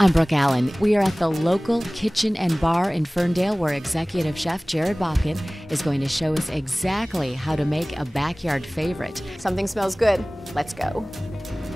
I'm Brooke Allen. We are at the local kitchen and bar in Ferndale where executive chef Jared Bobkin is going to show us exactly how to make a backyard favorite. Something smells good. Let's go.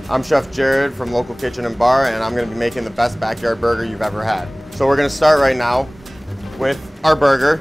I'm Chef Jared from Local Kitchen and Bar, and I'm gonna be making the best backyard burger you've ever had. So we're gonna start right now with our burger.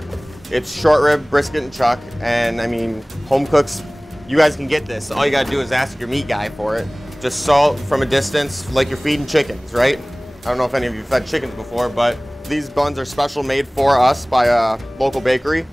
It's short rib, brisket, and chuck, and I mean, home cooks, you guys can get this. All you gotta do is ask your meat guy for it. Just salt from a distance, like you're feeding chickens, right? I don't know if any of you have fed chickens before, but these buns are special made for us by a local bakery,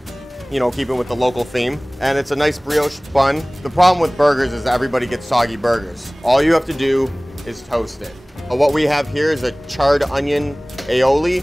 you know, keeping with the local theme. And it's a nice brioche bun. The problem with burgers is everybody gets soggy burgers. All you have to do is toast it. What we have here is a charred onion aioli.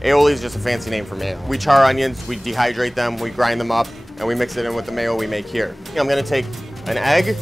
Aioli is just a fancy name for mayo. We char onions, we dehydrate them, we grind them up, and we mix it in with the mayo we make here. I'm gonna take an egg.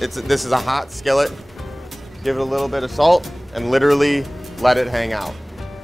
It's, this is a hot skillet. Give it a little bit of salt and literally let it hang out.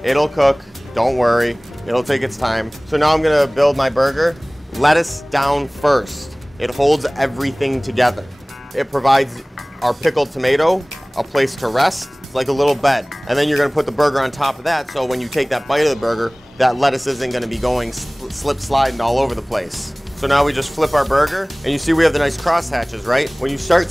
It'll cook, don't worry, it'll take its time. So now I'm gonna build my burger. Lettuce down first. It holds everything together. It provides our pickled tomato a place to rest, it's like a little bed. And then you're gonna put the burger on top of that so when you take that bite of the burger, that lettuce isn't gonna be going slip sliding all over the place. So now we just flip our burger and you see we have the nice cross hatches, right? When you start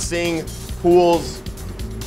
seeing pools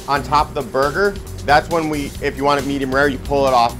on top of the burger, that's when we, if you want it medium rare, you pull it off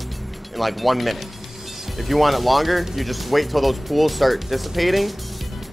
in like one minute. If you want it longer, you just wait till those pools start dissipating.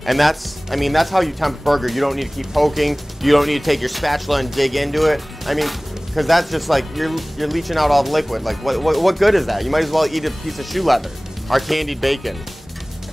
And that's, I mean, that's how you temp a burger. You don't need to keep poking. You don't need to take your spatula and dig into it. I mean, because that's just like, you're, you're leaching out all the liquid. Like, what, what, what good is that? You might as well eat a piece of shoe leather. Our candied bacon.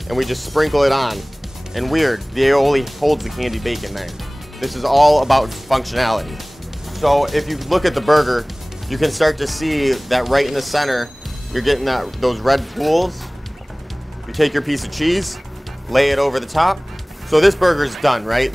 And we just sprinkle it on. And weird, the aioli holds the candied bacon there. This is all about functionality. So if you look at the burger, you can start to see that right in the center, you're getting that those red pools. You take your piece of cheese, lay it over the top. So this burger's done, right?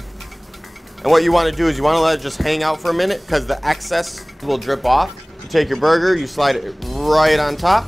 And what you want to do is you want to let it just hang out for a minute because the excess will drip off. You take your burger, you slide it right on top.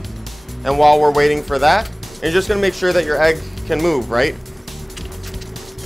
And while we're waiting for that, you're just going to make sure that your egg can move, right?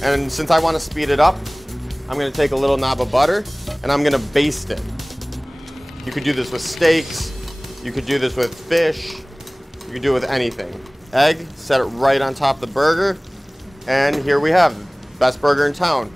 And since I want to speed it up, I'm going to take a little knob of butter and I'm going to baste it. You could do this with steaks. You could do this with fish. You could do it with anything. Egg, set it right on top of the burger. And here we have the best burger in town.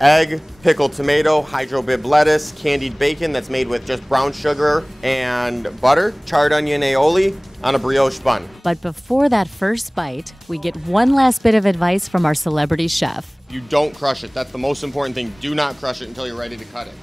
Egg, pickled tomato, hydro Bibb lettuce, candied bacon that's made with just brown sugar and butter, charred onion aioli on a brioche bun. But before that first bite, we get one last bit of advice from our celebrity chef. You don't crush it. That's the most important thing. Do not crush it until you're ready to cut it.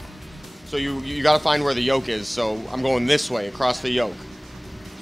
So you you got to find where the yolk is. So I'm going this way across the yolk.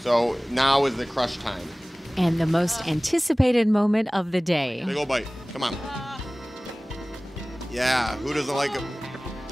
So now is the crush time. And the most anticipated moment of the day. Big ol' bite. Come on. Yeah. Who doesn't like a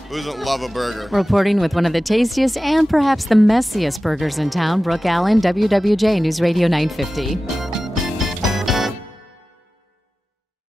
Who doesn't love a burger? Reporting with one of the tastiest and perhaps the messiest burgers in town, Brooke Allen, WWJ News Radio 950.